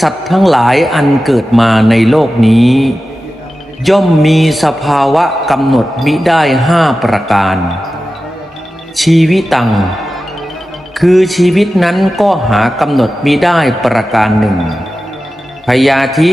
สัตว์ทั้งหลายอันเกิดมาในโลกนี้ ย่อมมีสภาวะกำหนดมิได้ห้าประการ ชีวิตัง คือชีวิตนั้นก็หากำหนดมิได้ประการหนึ่ง พยาธิ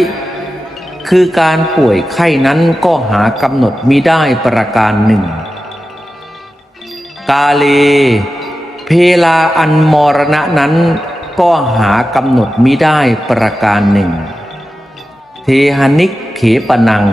คือการป่วยไข้นั้นก็หากำหนดมิได้ประการหนึ่ง กาเล เพลาอันมรณะนั้น ก็หากำหนดมิได้ประการหนึ่ง เทหานิกเขปนัง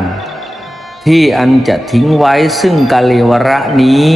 ที่อันจะทิ้งไว้ซึ่งกาเลวระนี้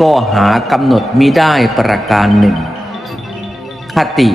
ก็หากำหนดมิได้ประการหนึ่งคติ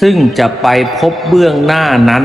ซึ่งจะไปพบเบื้องหน้านั้น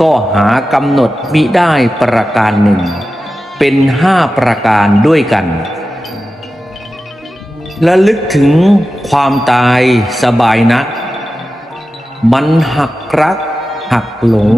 ก็หากำหนดมิได้ประการหนึ่ง เป็นห้าประการด้วยกันและลึกถึง ความตายสบายนัก มันหักรัก หักหลง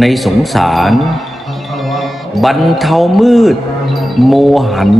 ในสงสาร บรรเทามืด โมหัน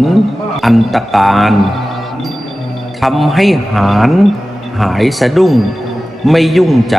อันตการทำให้หารหายสะดุ้งไม่ยุ่งใจ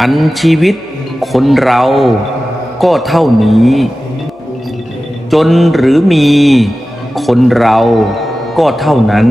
อันชีวิตคนเราก็เท่านี้ จนหรือมีคนเราก็เท่านั้น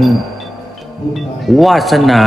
วาสนา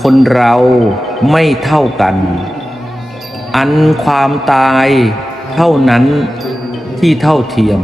คนเราไม่เท่ากัน อันความตายเท่านั้นที่เท่าเทียม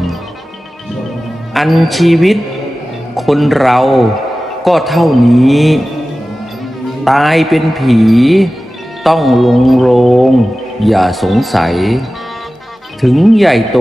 อันชีวิตคนเราก็เท่านี้ ตายเป็นผีต้องลงโรง อย่าสงสัย ถึงใหญ่โต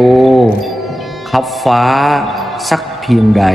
ขับฟ้าสักเพียงใด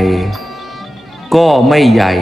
ก็ไม่ใหญ่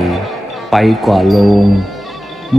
ไปกว่าโลง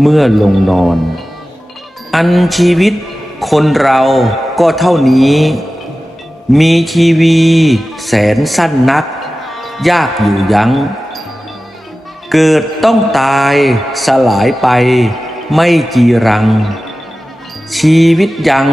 เมื่อลงนอน อันชีวิตคนเราก็เท่านี้ มีชีวีแสนสั้นนัก ยากอยู่ยัง้ง เกิดต้องตายสลายไปไม่จีรัง ชีวิตยัง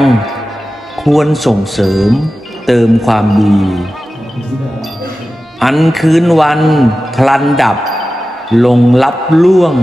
ควรส่งเสริมเติมความดี อันคืนวันพลันดับ ลงลับล่วง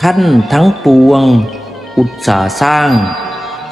ท่านทั้งปวง อุตสาสร้าง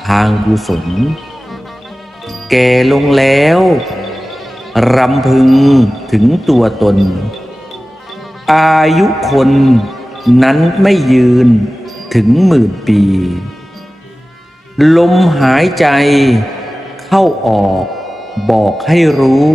ทางกุศล แก่ลงแล้วรำพึงถึงตัวตน อายุคนนั้นไม่ยืนถึงหมื่นปี ลมหายใจเข้าออกบอกให้รู้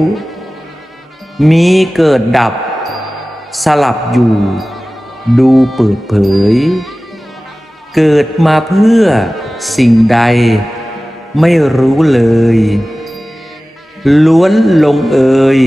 มีเกิดดับ สลับอยู่ ดูเปิดเผย เกิดมาเพื่อสิ่งใด ไม่รู้เลย ล้วนลงเอย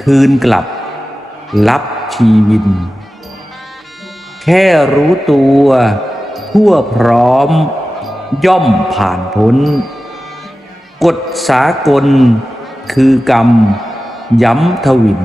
คืนกลับ รับชีวิน แค่รู้ตัวทั่วพร้อม ย่อมผ่านพ้น กฎสากลคือกรรมย้ำทวิน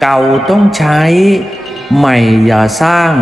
เก่าต้องใช้ ใหม่อย่าสร้าง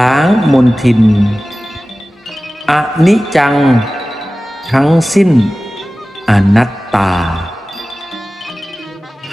ล้างมนทินอนิจจัง ทั้งสิ้น อนัตตา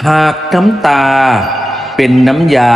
หากน้ำตาเป็นน้ำยา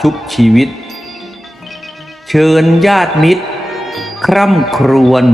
ชุบชีวิต เชิญญาติมิตร คร่ำครวญ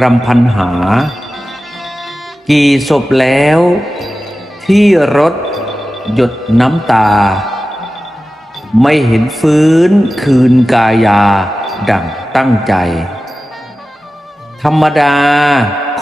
รำพันหา กี่ศพแล้วที่รถ หยดน้ำตา ไม่เห็นฟื้นคืนกายา ดั่งตั้งใจ ธรรมดา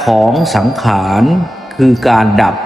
ของสังขารคือการดับ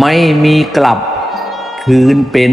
ไม่มีกลับคืนเป็น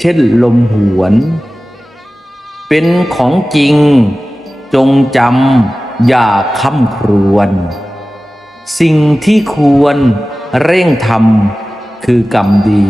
เช่นลมหวน เป็นของจริงจงจำอย่าคำครวญสิ่งที่ควรเร่งทำ คือกรรมดี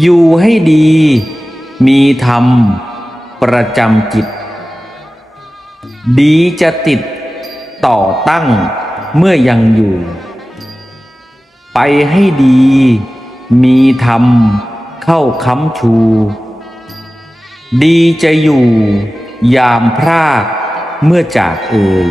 อยู่ให้ดี มีธรรม ประจำจิต ดีจะติดต่อตั้งเมื่อยังอยู่ ไปให้ดี มีธรรม เข้าค้ำชู ดีจะอยู่ ยามพรากเมื่อจากเอ่ย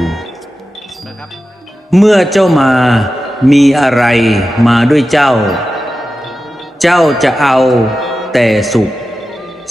เมื่อเจ้ามา มีอะไรมาด้วยเจ้า เจ้าจะเอาแต่สุข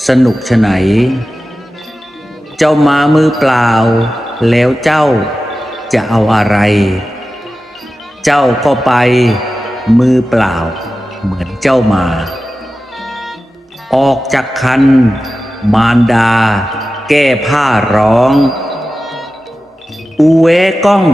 สนุกฉไหน เจ้ามามือเปล่า แล้วเจ้าจะเอาอะไร เจ้าก็ไปมือเปล่า เหมือนเจ้ามา ออกจากคัน มารดา แก้ผ้าร้อง อูเวก้อง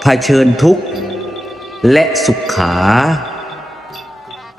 เผชิญทุกข์ และสุขขา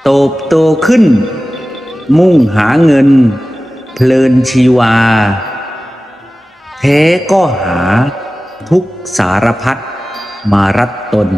โตบโตขึ้น มุ่งหาเงิน เพลินชีวา แท้ก็หาทุกสารพัดมารัดตน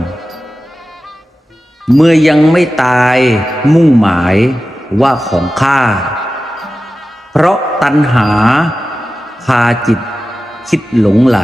เมื่อยังไม่ตายมุ่งหมายว่าของข้า เพราะตัณหาพาจิตคิดหลงไหล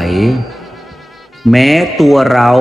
แม้ตัวเรา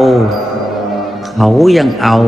เขายังเอา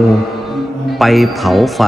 ไปเผาไฟ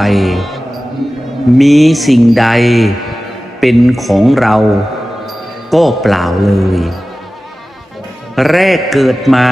มีสิ่งใดเป็นของเราก็เปล่าเลย แรกเกิดมา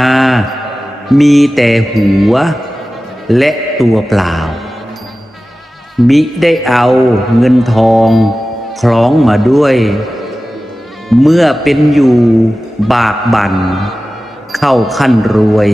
มีแต่หัว และตัวเปล่า มิได้เอาเงินทองคล้องมาด้วย เมื่อเป็นอยู่บากบั่น เข้าขั้นรวย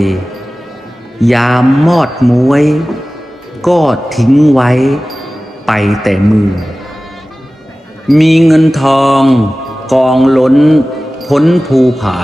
ยามมอดมวย ก็ทิ้งไว้ไปแต่มือ มีเงินทองกองล้นพ้นภูผา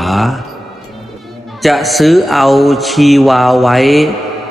จะซื้อเอาชีวาไว้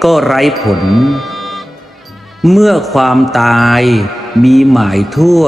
ก็ไร้ผล เมื่อความตายมีหมายทั่ว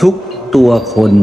ทุกตัวคน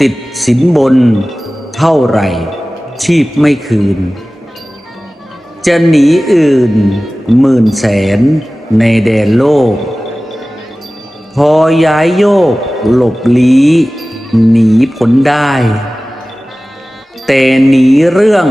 ติดสินบนเท่าไหร่ชีพไม่คืน จะหนีอื่นหมื่นแสนในแดนโลก พอย้ายโยกหลบลี้ หนีพ้นได้ แต่หนีเรื่อง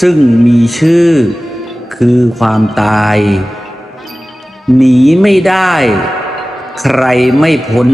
ซึ่งมีชื่อคือความตาย หนีไม่ได้ ใครไม่พ้น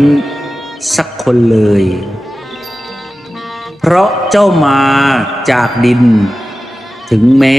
สักคนเลย เพราะเจ้ามาจากดิน ถึงแม้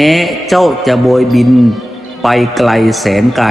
เจ้าจะโบยบินไปไกลแสนไกล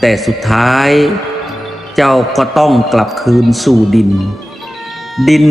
แต่สุดท้าย เจ้าก็ต้องกลับคืนสู่ดิน ดิน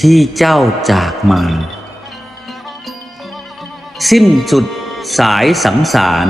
ที่เจ้าจากมา สิ้นสุดสายสังสาร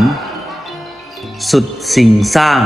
สุดสิ่งสร้าง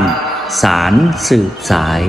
สารสืบสาย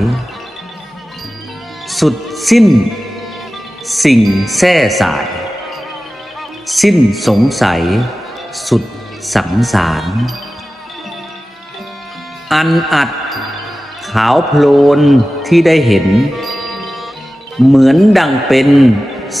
สุดสิ้น สิ่งแท้สาย สิ้นสงสัย สุดสังสาร อันอัดขาวโพลนที่ได้เห็น เหมือนดังเป็น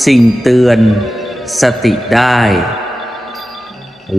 สิ่งเตือนสติได้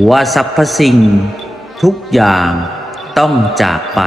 ว่าสรรพสิ่งทุกอย่างต้องจากไป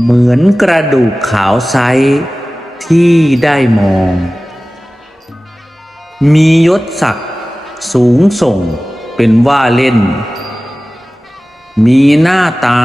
เหมือนกระดูกขาวไซที่ได้มอง มียศศักดิ์สูงส่งเป็นว่าเล่น มีหน้าตา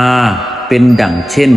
เป็นดั่งเช่น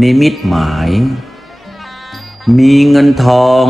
นิมิตหมาย มีเงินทอง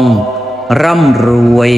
ร่ำรวย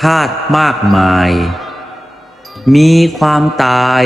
ทาตมากมาย มีความตาย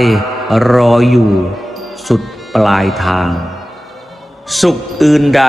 รออยู่สุดปลายทาง สุขอื่นใด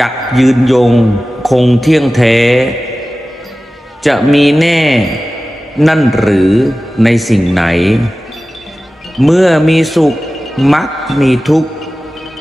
จักยืนยงคงเที่ยงแท้ จะมีแน่นั่นหรือในสิ่งไหน เมื่อมีสุขมักมีทุกข์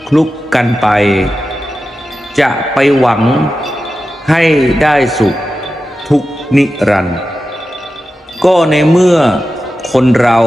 คลุกกันไป จะไปหวังให้ได้สุขทุกนิรันด์ก็ในเมื่อคนเรา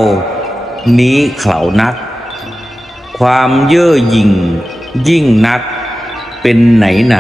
นี้เข่านัก ความเย่อหยิ่งยิ่งนักเป็นไหนไหน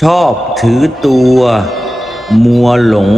ชอบถือตัว มัวหลง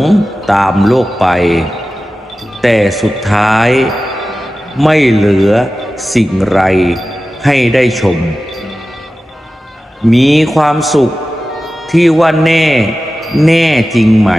ตามโลกไป แต่สุดท้ายไม่เหลือสิ่งไรให้ได้ชม มีความสุขที่ว่าแน่แน่จริงไหม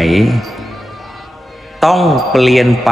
ต้องเปลี่ยนไป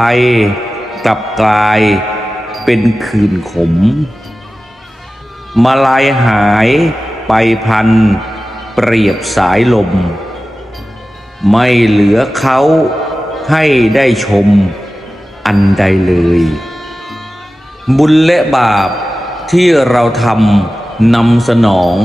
กลับกลายเป็นคืนขม มาลายหายไปพันเปรียบสายลม ไม่เหลือเขาให้ได้ชมอันใดเลย บุญและบาปที่เราทำนำสนอง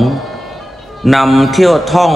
นำเที่ยวท่อง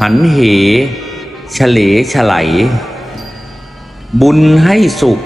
หันเหเฉลฉไลบุญให้สุข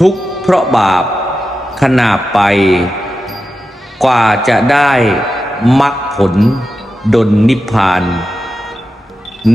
ทุกเพราะบาปขนาบไป กว่าจะได้มรรคผลดลนิพพาน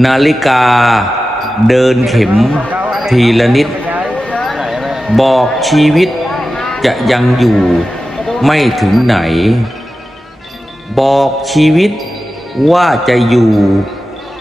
นาฬิกาเดินเข็มทีละนิด บอกชีวิตจะยังอยู่ไม่ถึงไหน บอกชีวิตว่าจะอยู่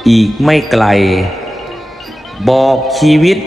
อีกไม่ไกล บอกชีวิต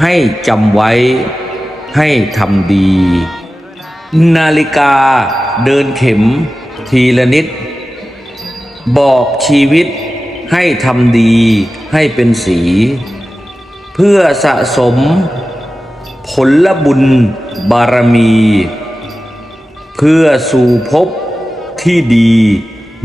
ให้จำไว้ให้ทำดี นาฬิกาเดินเข็มทีละนิด บอกชีวิต ให้ทำดีให้เป็นสี เพื่อสะสม ผลบุญบารมี เพื่อสู่ภพที่ดี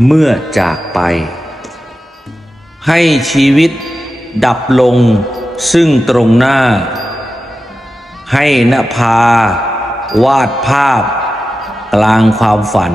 เมื่อจากไป ให้ชีวิตดับลงซึ่งตรงหน้า ให้นภาวาดภาพ กลางความฝัน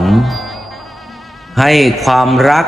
ให้ความรัก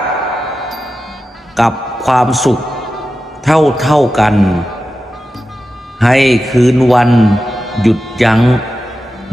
กับความสุขเท่าเท่ากัน ให้คืนวันหยุดยัง้ง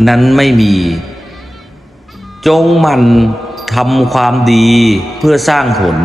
นั้นไม่มี จงมันทำความดีเพื่อสร้างผล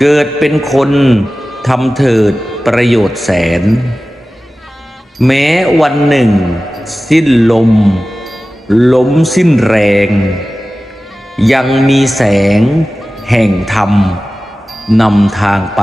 เกิดเป็นคนทำเถิดประโยชน์แสน แม้วันหนึ่ง สิ้นลม ล้มสิ้นแรง ยังมีแสงแห่งธรรม นำทางไป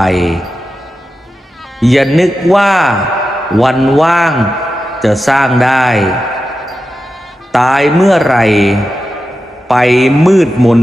อย่านึกว่าวันว่างจะสร้างได้ ตายเมื่อไรไปมืดมน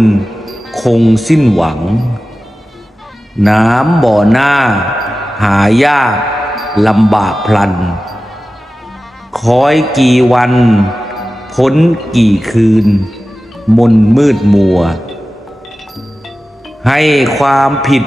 คงสิ้นหวัง น้ำบ่อหน้า หายากลำบากพลัน คอยกี่วัน พ้นกี่คืน มนมืดมัว ให้ความผิด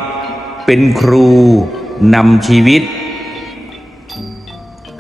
เป็นครูนำชีวิต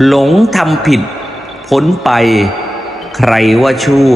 หลงทำผิดพ้นไปใครว่าชั่ว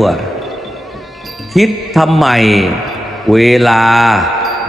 คิดทำไม เวลา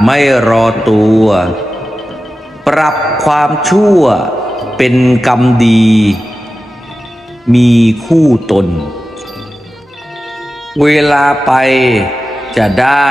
ไม่รอตัว ปรับความชั่วเป็นกรรมดี มีคู่ตน เวลาไปจะได้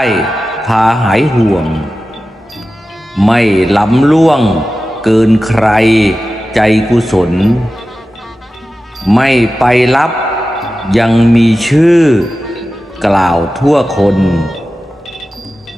พาหายห่วง ไม่ล้ำล่วงเกินใครใจกุศล ไม่ไปรับยังมีชื่อกล่าวทั่วคน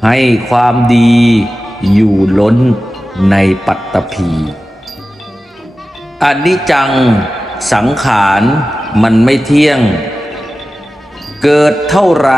ให้ความดีอยู่ล้นในปัตตภีอันนี้จังสังขารมันไม่เที่ยง เกิดเท่าไร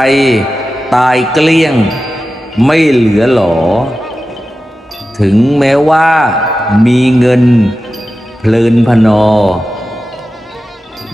ตายเกลี้ยง ไม่เหลือหลอ ถึงแม้ว่ามีเงินเพลินพนอ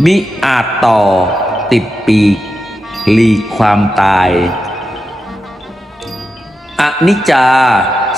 มิอาจต่อติดปีกหลีกความตาย อนิจจา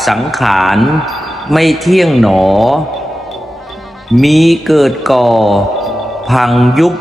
สังขารไม่เที่ยงหนอ มีเกิดก่อ พังยุบ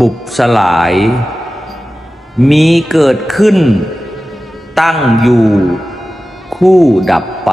บุบสลาย มีเกิดขึ้น ตั้งอยู่ คู่ดับไป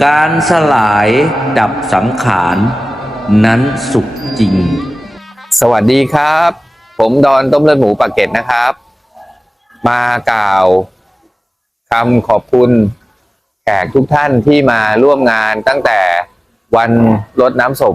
การสลายดับสังขารนั้นสุขจริง สวัสดีครับ ผมดอนต้มเลือดหมูปากเกร็ดนะครับ มากล่าวคำขอบคุณแขกทุกท่านที่มาร่วมงานตั้งแต่วันรดน้ำศพ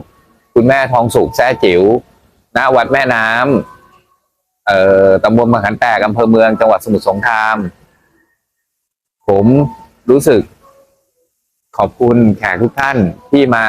คุณแม่ทองสุขแซ่จิ๋วณวัดแม่น้ำเอ่อตำบลบางขันแตกอำเภอเมืองจังหวัดสมุทรสงคราม ผมรู้สึก ขอบคุณแขกทุกท่านที่มา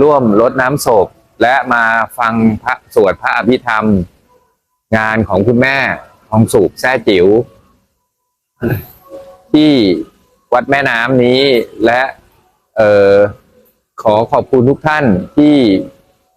ร่วมรดน้ำศพ และมาฟังพระสวดพระอภิธรรม งานของคุณแม่ทองสุขแซ่จิ๋วที่วัดแม่น้ำนี้และเออขอขอบคุณทุกท่านที่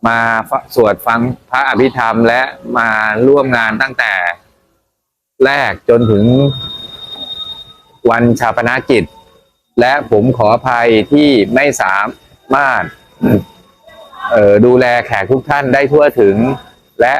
มาสวดฟังพระอภิธรรมและมาร่วมงานตั้งแต่แรกจนถึงวันชาปนากิจ และผมขออภัยที่ไม่สามารถออดูแลแขกทุกท่านได้ทั่วถึง และ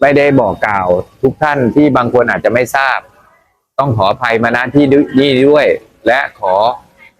ไม่ได้บอกกล่าวทุกท่านที่บางคนอาจจะไม่ทราบ ต้องขออภัยมาณที่นี่ด้วย และขอ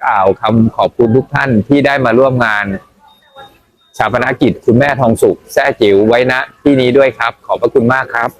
กล่าวคำขอบคุณทุกท่านที่ได้มาร่วมงานชาปนกิจคุณแม่ทองสุขแซ่จิ๋วไว้ณที่นี้ด้วยครับ ขอบพระคุณมากครับ